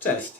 Cześć!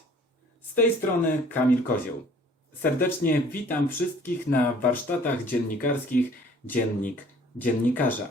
Z tej strony Kamil Kozioł. Serdecznie witam wszystkich na warsztatach dziennikarskich Dziennik Dziennikarza.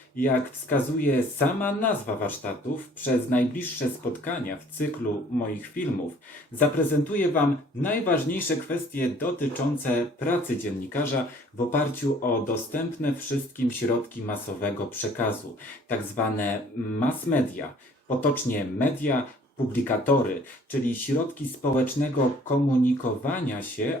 Jak wskazuje sama nazwa warsztatów, przez najbliższe spotkania w cyklu moich filmów zaprezentuję Wam najważniejsze kwestie dotyczące pracy dziennikarza w oparciu o dostępne wszystkim środki masowego przekazu, tak zwane mass media, potocznie media, publikatory, czyli środki społecznego komunikowania się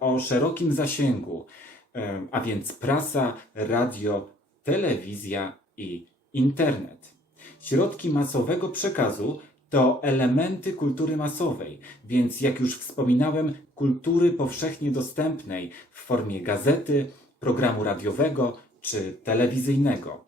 o szerokim zasięgu, em, a więc prasa, radio, telewizja i internet. Środki masowego przekazu to elementy kultury masowej, więc jak już wspominałem, kultury powszechnie dostępnej w formie gazety, programu radiowego czy telewizyjnego.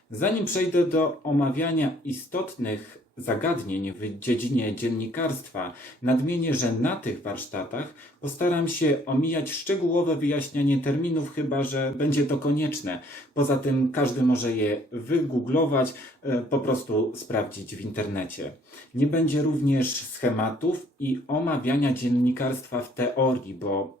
Zanim przejdę do omawiania istotnych zagadnień w dziedzinie dziennikarstwa, nadmienię, że na tych warsztatach postaram się omijać szczegółowe wyjaśnianie terminów, chyba że będzie to konieczne. Poza tym każdy może je wygooglować, e, po prostu sprawdzić w internecie. Nie będzie również schematów i omawiania dziennikarstwa w teorii, bo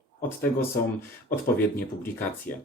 od tego są odpowiednie publikacje.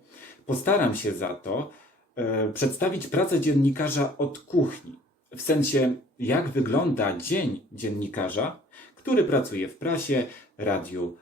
Postaram się za to e, przedstawić pracę dziennikarza od kuchni. W sensie, jak wygląda dzień dziennikarza, który pracuje w prasie, radiu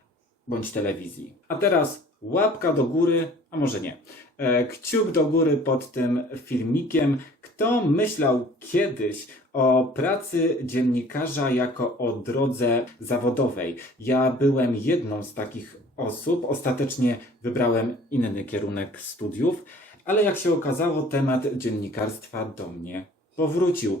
bądź telewizji. A teraz łapka do góry, a może nie, e, kciuk do góry pod tym filmikiem. Kto myślał kiedyś o pracy dziennikarza jako o drodze zawodowej? Ja byłem jedną z takich osób. Ostatecznie wybrałem inny kierunek studiów, ale jak się okazało, temat dziennikarstwa do mnie powrócił.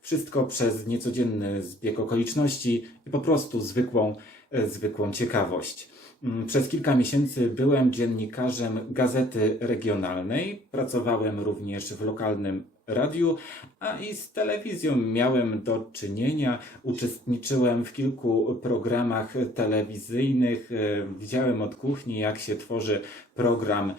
Wszystko przez niecodzienny zbieg okoliczności i po prostu zwykłą, e, zwykłą ciekawość. Mm, Przez kilka miesięcy byłem dziennikarzem gazety regionalnej, pracowałem również w lokalnym radiu, a i z telewizją miałem do czynienia. Uczestniczyłem w kilku programach telewizyjnych, e, widziałem od kuchni, jak się tworzy program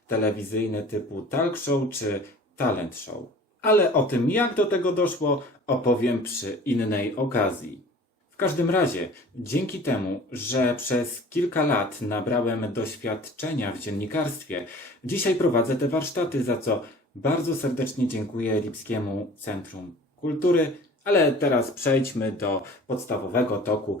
telewizyjny typu talk show czy talent show. Ale o tym, jak do tego doszło, opowiem przy innej okazji. W każdym razie, dzięki temu, że przez kilka lat nabrałem doświadczenia w dziennikarstwie, dzisiaj prowadzę te warsztaty, za co bardzo serdecznie dziękuję Lipskiemu Centrum Kultury. Ale teraz przejdźmy do podstawowego toku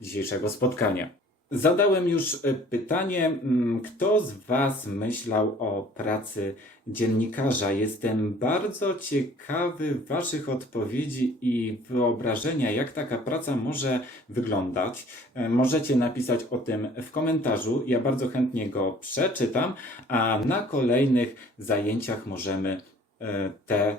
dzisiejszego spotkania. Zadałem już e, pytanie, mm, kto z Was myślał o pracy dziennikarza? Jestem bardzo ciekawy Waszych odpowiedzi i wyobrażenia, jak taka praca może wyglądać. E, Możecie napisać o tym w komentarzu. Ja bardzo chętnie go przeczytam, a na kolejnych zajęciach możemy e, te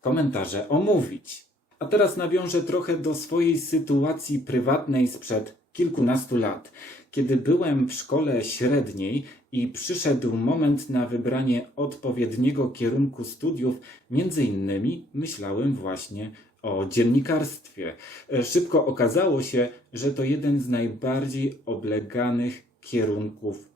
komentarze omówić. A teraz nawiążę trochę do swojej sytuacji prywatnej sprzed kilkunastu lat, kiedy byłem w szkole średniej i przyszedł moment na wybranie odpowiedniego kierunku studiów, między innymi myślałem właśnie o dziennikarstwie. E, Szybko okazało się, że to jeden z najbardziej obleganych kierunków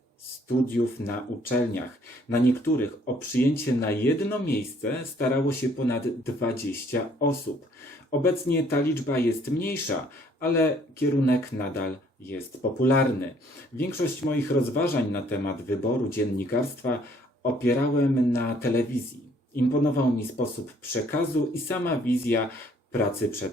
studiów na uczelniach. Na niektórych o przyjęcie na jedno miejsce starało się ponad 20 osób. Obecnie ta liczba jest mniejsza, ale kierunek nadal jest popularny. Większość moich rozważań na temat wyboru dziennikarstwa opierałem na telewizji. Imponował mi sposób przekazu i sama wizja pracy przed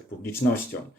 publicznością.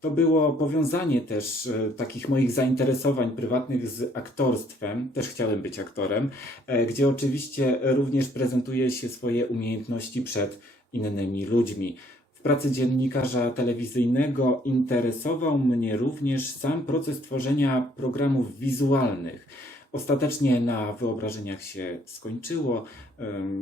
To było powiązanie też e, takich moich zainteresowań prywatnych z aktorstwem. Też chciałem być aktorem, e, gdzie oczywiście również prezentuje się swoje umiejętności przed innymi ludźmi. W pracy dziennikarza telewizyjnego interesował mnie również sam proces tworzenia programów wizualnych. Ostatecznie na wyobrażeniach się skończyło,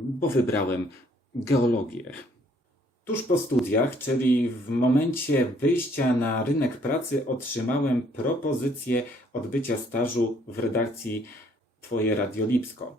bo wybrałem geologię. Tuż po studiach, czyli w momencie wyjścia na rynek pracy, otrzymałem propozycję odbycia stażu w redakcji Twoje Radio Lipsko.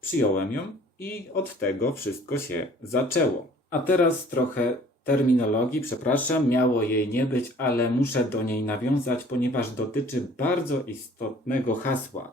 Przyjąłem ją i od tego wszystko się zaczęło. A teraz trochę terminologii, przepraszam, miało jej nie być, ale muszę do niej nawiązać, ponieważ dotyczy bardzo istotnego hasła.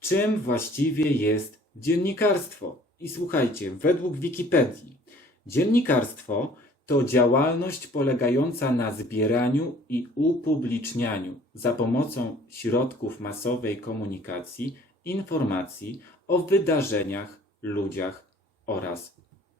Czym właściwie jest dziennikarstwo? I słuchajcie, według Wikipedii, dziennikarstwo to działalność polegająca na zbieraniu i upublicznianiu za pomocą środków masowej komunikacji informacji o wydarzeniach, ludziach oraz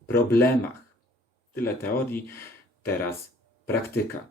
problemach. Tyle teorii, teraz praktyka.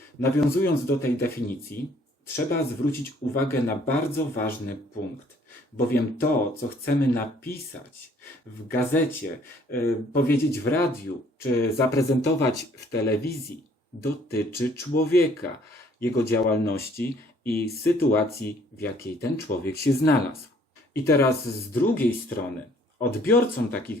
Nawiązując do tej definicji, trzeba zwrócić uwagę na bardzo ważny punkt, bowiem to, co chcemy napisać w gazecie, y, powiedzieć w radiu czy zaprezentować w telewizji, dotyczy człowieka, jego działalności i sytuacji, w jakiej ten człowiek się znalazł. I teraz z drugiej strony, odbiorcą takich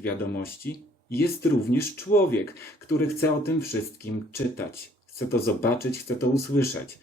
wiadomości jest również człowiek, który chce o tym wszystkim czytać, chce to zobaczyć, chce to usłyszeć.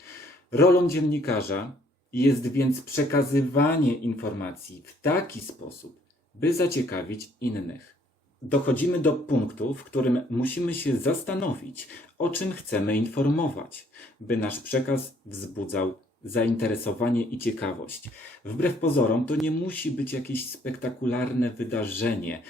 Rolą dziennikarza jest więc przekazywanie informacji w taki sposób, by zaciekawić innych. Dochodzimy do punktu, w którym musimy się zastanowić, o czym chcemy informować, by nasz przekaz wzbudzał zainteresowanie i ciekawość. Wbrew pozorom, to nie musi być jakieś spektakularne wydarzenie,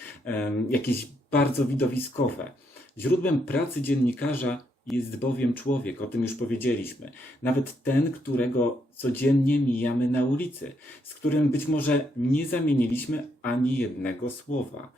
jakieś bardzo widowiskowe. Źródłem pracy dziennikarza jest bowiem człowiek, o tym już powiedzieliśmy. Nawet ten, którego codziennie mijamy na ulicy, z którym być może nie zamieniliśmy ani jednego słowa.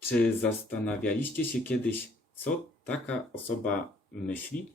Czy zastanawialiście się kiedyś, co taka osoba myśli?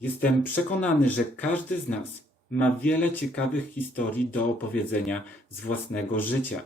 Jestem przekonany, że każdy z nas ma wiele ciekawych historii do opowiedzenia z własnego życia.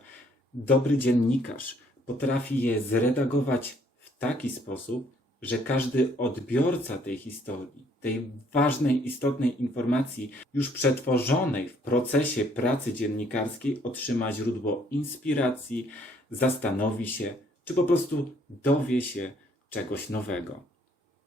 Dobry dziennikarz potrafi je zredagować w taki sposób, że każdy odbiorca tej historii, tej ważnej, istotnej informacji, już przetworzonej w procesie pracy dziennikarskiej, otrzyma źródło inspiracji, zastanowi się, czy po prostu dowie się czegoś nowego.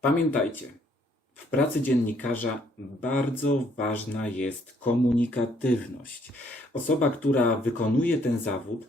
Pamiętajcie, w pracy dziennikarza bardzo ważna jest komunikatywność. Osoba, która wykonuje ten zawód,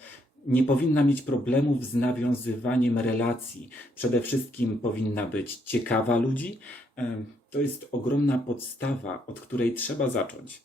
nie powinna mieć problemów z nawiązywaniem relacji. Przede wszystkim powinna być ciekawa ludzi. Em, To jest ogromna podstawa, od której trzeba zacząć.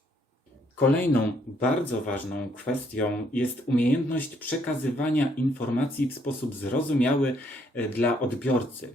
Kolejną bardzo ważną kwestią jest umiejętność przekazywania informacji w sposób zrozumiały e, dla odbiorcy.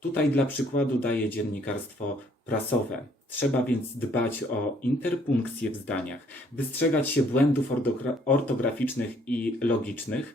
Tutaj dla przykładu daję dziennikarstwo prasowe. Trzeba więc dbać o interpunkcję w zdaniach, wystrzegać się błędów ortogra- ortograficznych i logicznych.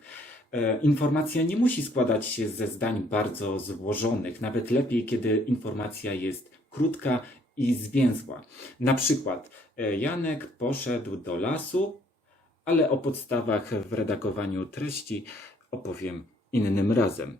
E, Informacja nie musi składać się ze zdań bardzo złożonych, nawet lepiej, kiedy informacja jest krótka i zwięzła. Na przykład, e, Janek poszedł do lasu, ale o podstawach w redagowaniu treści opowiem innym razem.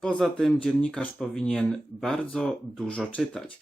Poza tym dziennikarz powinien bardzo dużo czytać.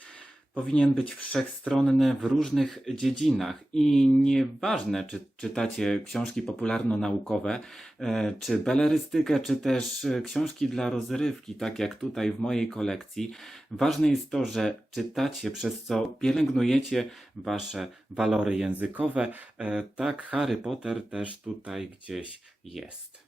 Powinien być wszechstronny w różnych dziedzinach i nieważne, czy czytacie książki popularno-naukowe, e, czy belerystykę, czy też e, książki dla rozrywki, tak jak tutaj w mojej kolekcji. Ważne jest to, że czytacie, przez co pielęgnujecie wasze walory językowe. E, Tak, Harry Potter też tutaj gdzieś jest.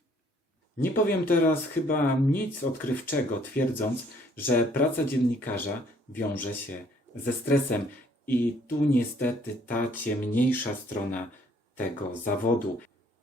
Nie powiem teraz chyba nic odkrywczego, twierdząc, że praca dziennikarza wiąże się ze stresem. I tu niestety ta ciemniejsza strona tego zawodu.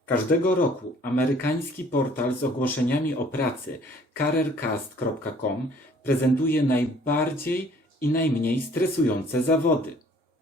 Każdego roku amerykański portal z ogłoszeniami o pracy careercast.com prezentuje najbardziej i najmniej stresujące zawody.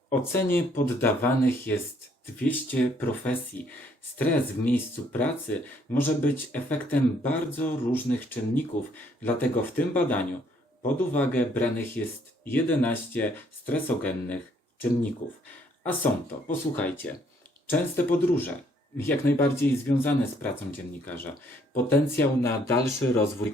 Ocenie poddawanych jest 200 profesji. Stres w miejscu pracy może być efektem bardzo różnych czynników, dlatego w tym badaniu pod uwagę branych jest 11 stresogennych czynników. A są to, posłuchajcie, częste podróże, jak najbardziej związane z pracą dziennikarza, potencjał na dalszy rozwój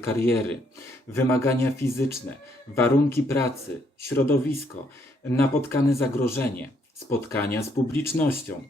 kariery, wymagania fizyczne, warunki pracy, środowisko, napotkane zagrożenie, spotkania z publicznością,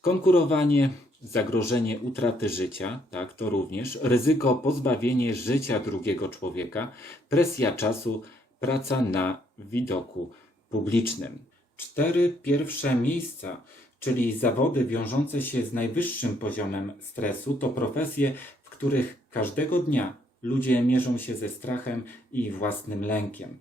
konkurowanie, zagrożenie utraty życia, tak, to również, ryzyko pozbawienie życia drugiego człowieka, presja czasu, praca na widoku publicznym. Cztery pierwsze miejsca, czyli zawody wiążące się z najwyższym poziomem stresu, to profesje, w których każdego dnia ludzie mierzą się ze strachem i własnym lękiem.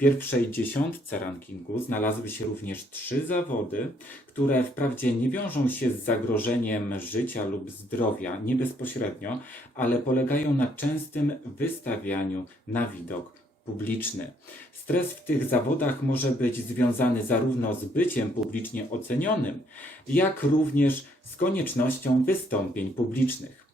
Pierwszej dziesiątce rankingu znalazły się również trzy zawody, które wprawdzie nie wiążą się z zagrożeniem życia lub zdrowia nie bezpośrednio, ale polegają na częstym wystawianiu na widok publiczny. Stres w tych zawodach może być związany zarówno z byciem publicznie ocenionym, jak również z koniecznością wystąpień publicznych.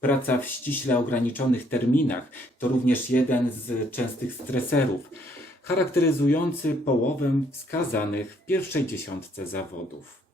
Praca w ściśle ograniczonych terminach to również jeden z częstych streserów, charakteryzujący połowę wskazanych w pierwszej dziesiątce zawodów.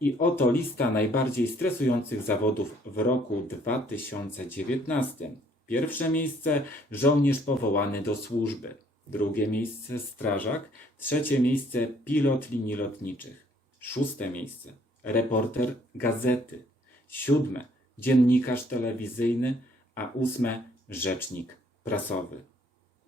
I oto lista najbardziej stresujących zawodów w roku 2019. Pierwsze miejsce żołnierz powołany do służby. Drugie miejsce strażak. Trzecie miejsce pilot linii lotniczych. Szóste miejsce reporter gazety. Siódme dziennikarz telewizyjny, a ósme rzecznik prasowy.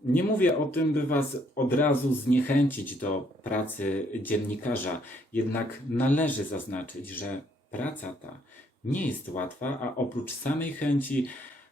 Nie mówię o tym, by Was od razu zniechęcić do pracy dziennikarza, jednak należy zaznaczyć, że praca ta nie jest łatwa, a oprócz samej chęci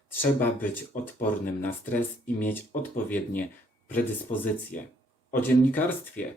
trzeba być odpornym na stres i mieć odpowiednie predyspozycje. O dziennikarstwie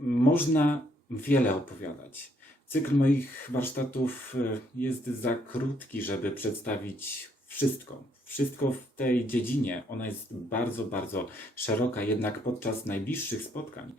można wiele opowiadać. Cykl moich warsztatów y, jest za krótki, żeby przedstawić wszystko. Wszystko w tej dziedzinie. Ona jest bardzo, bardzo szeroka, jednak podczas najbliższych spotkań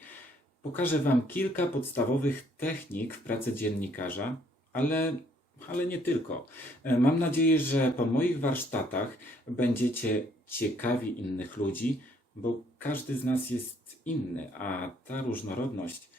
pokażę Wam kilka podstawowych technik w pracy dziennikarza, ale, ale nie tylko. E, Mam nadzieję, że po moich warsztatach będziecie ciekawi innych ludzi, bo każdy z nas jest inny, a ta różnorodność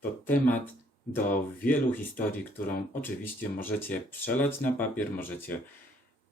to temat do wielu historii, którą oczywiście możecie przelać na papier, możecie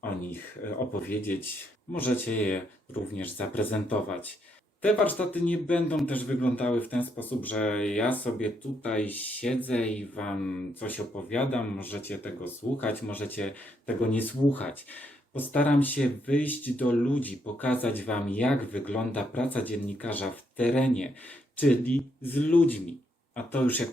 o nich e, opowiedzieć, możecie je również zaprezentować. Te warsztaty nie będą też wyglądały w ten sposób, że ja sobie tutaj siedzę i wam coś opowiadam, możecie tego słuchać, możecie tego nie słuchać. Postaram się wyjść do ludzi, pokazać wam, jak wygląda praca dziennikarza w terenie, czyli z ludźmi. A to już, jak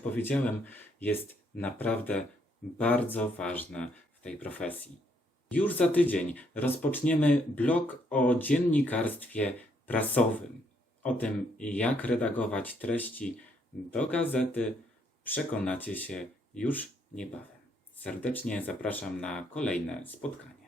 powiedziałem, jest naprawdę bardzo ważne w tej profesji. Już za tydzień rozpoczniemy blog o dziennikarstwie prasowym. O tym, jak redagować treści do gazety, przekonacie się już niebawem. Serdecznie zapraszam na kolejne spotkanie.